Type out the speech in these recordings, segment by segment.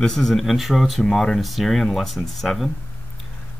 This is an intro to Modern Assyrian Lesson 7.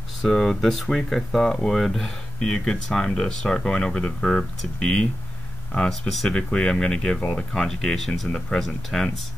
So this week I thought would be a good time to start going over the verb to be. Uh, specifically, I'm going to give all the conjugations in the present tense.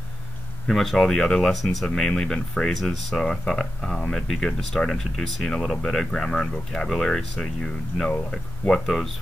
Pretty much all the other lessons have mainly been phrases, so I thought um, it'd be good to start introducing a little bit of grammar and vocabulary so you know like what those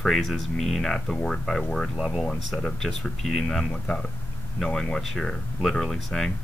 phrases mean at the word by word level instead of just repeating them without knowing what you're literally saying.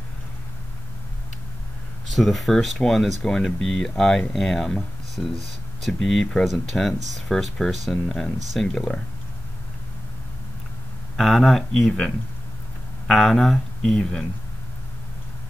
So the first one is going to be I am. This is to be present tense, first person and singular. Anna even. Anna even.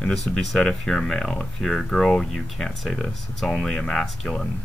And this would be said if you're a male. If you're a girl, you can't say this. It's only a masculine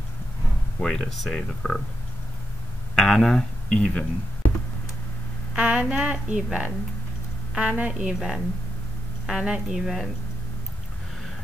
way to say the verb. Anna even. Anna even. Anna even. Anna even.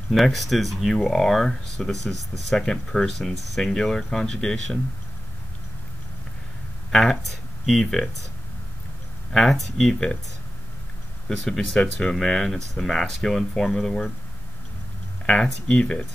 Next is you are, so this is the second person singular conjugation. At evit. At evit. This would be said to a man, it's the masculine form of the word. At evit.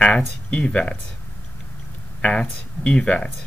At evat. At evat.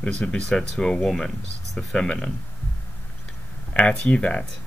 This would be said to a woman, so it's the feminine. At evat.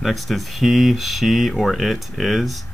Next is he, she, or it is.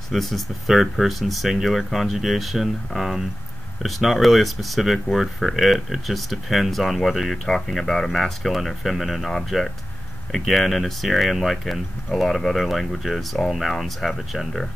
So this is the third person singular conjugation. Um, there's not really a specific word for it, it just depends on whether you're talking about a masculine or feminine object. Again, in Assyrian, like in a lot of other languages, all nouns have a gender.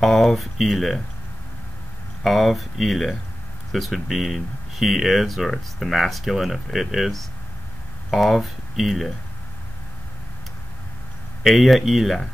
Av ile. Av ile. This would be he is, or it's the masculine of it is. Av ile. Ella ila.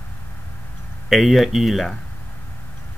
Ella ila.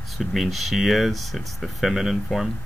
This would mean she is. It's the feminine form.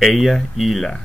Ella ila.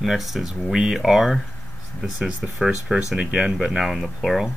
Next is we are. So this is the first person again, but now in the plural.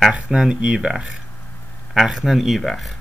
Achnan ivach. Achnan ivach.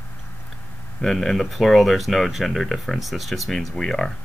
Then in the plural there's no gender difference. This just means we are.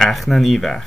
Achnan ivach.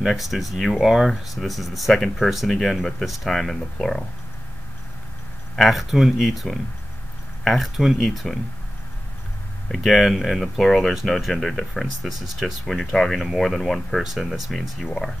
Next is you are, so this is the second person again, but this time in the plural. Achtun itun. Achtun itun. Again, in the plural, there's no gender difference. This is just when you're talking to more than one person, this means you are.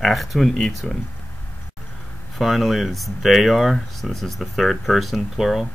Achtun itun. Finally is they are, so this is the third person plural.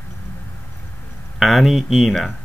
Ani ina.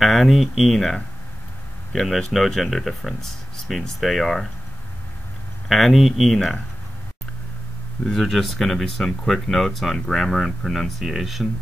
Ani ina. Again, there's no gender difference. This means they are. Ani Ina. These are just going to be some quick notes on grammar and pronunciation.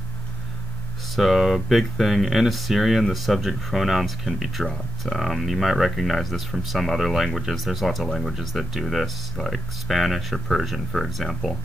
So, big thing, in Assyrian the subject pronouns can be dropped. Um, you might recognize this from some other languages. There's lots of languages that do this, like Spanish or Persian, for example.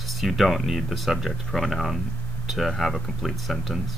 Just you don't need the subject pronoun to have a complete sentence.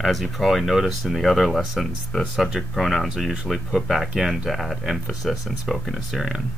As you probably noticed in the other lessons, the subject pronouns are usually put back in to add emphasis in spoken Assyrian.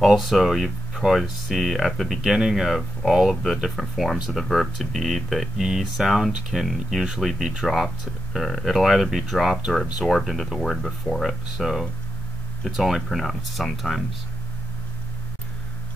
Also, you probably see at the beginning of all of the different forms of the verb to be, the E sound can usually be dropped, or it'll either be dropped or absorbed into the word before it, so it's only pronounced sometimes.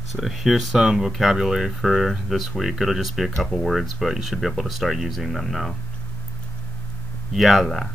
So here's some vocabulary for this week. It'll just be a couple words, but you should be able to start using them now. Yala.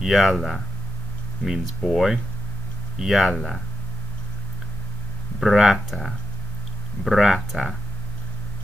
Yala means boy. Yalla brata. Brata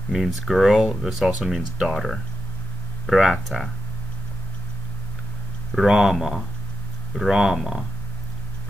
means girl. This also means daughter. Brata. Rama. Rama.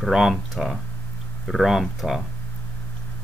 Ramta. Ramta.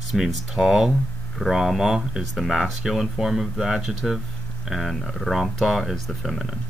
This means tall. Rama is the masculine form of the adjective, and Ramta is the feminine.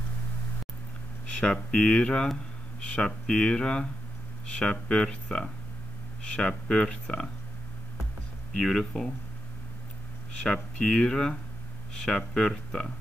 Shapira, Shapira, Shapirtha, Shapirtha beautiful. Shapira, Shapirta.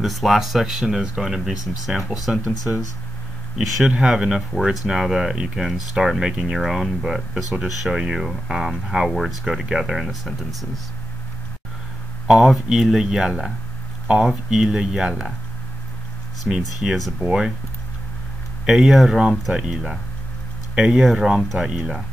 This last section is going to be some sample sentences. You should have enough words now that you can start making your own, but this will just show you um, how words go together in the sentences. Av ile yala. Av ile yala. This means he is a boy. Eya ramta ila. Ella ramta ila.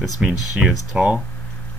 This means she is tall.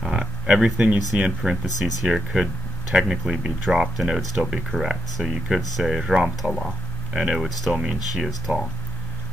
Uh, everything you see in parentheses here could technically be dropped and it would still be correct. So you could say ramtala and it would still mean she is tall.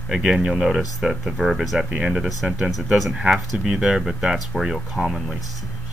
Again, you'll notice that the verb is at the end of the sentence. It doesn't have to be there, but that's where you'll commonly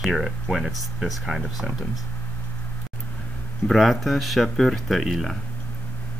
hear it when it's this kind of sentence. Brata shapurta ila.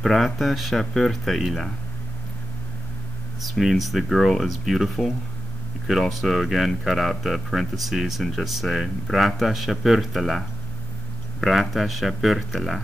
Brata shapurta ila. This means the girl is beautiful. You could also, again, cut out the parentheses and just say Brata shapurtala. Brata shapurtala.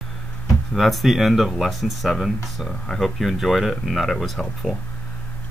So that's the end of lesson 7, so I hope you enjoyed it and that it was helpful.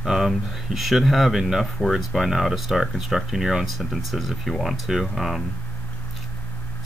Um, you should have enough words by now to start constructing your own sentences if you want to. Um,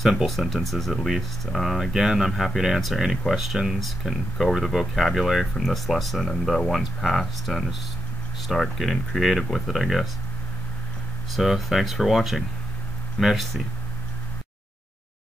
simple sentences at least. Uh, again, I'm happy to answer any questions, can go over the vocabulary from this lesson and the ones past and start getting creative with it, I guess. So, thanks for watching. Merci.